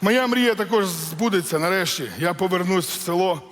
Моя мрія також збудеться нарешті. Я повернусь в село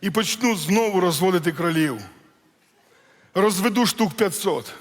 і почну знову розводити кролів. Розведу штук 500.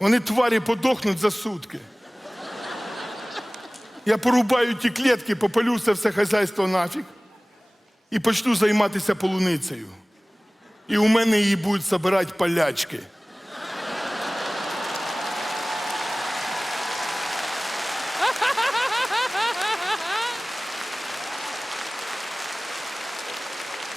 Вони тварі подохнуть за сутки. Я порубаю ті клітки, попалю це все хазяйство нафіг і почну займатися полуницею. І у мене її будуть забирати полячки.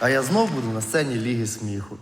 А я знов буду на сцені Ліги сміху.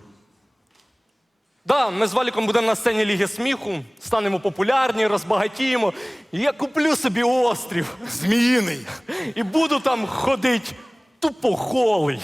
Да, ми з Валіком будемо на сцені Ліги сміху, станемо популярні, розбагатіємо. І я куплю собі острів Зміїний. і буду там ходить тупо голий.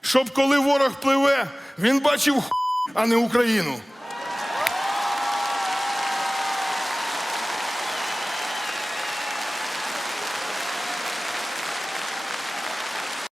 Щоб коли ворог пливе, він бачив х**, а не Україну.